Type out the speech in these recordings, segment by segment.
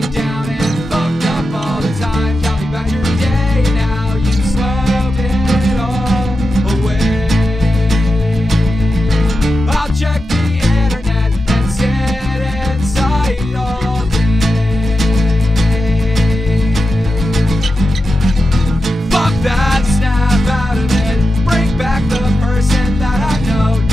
down.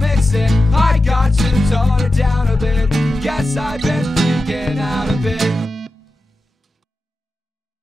Fix it. I got to tone it down a bit. Guess I've been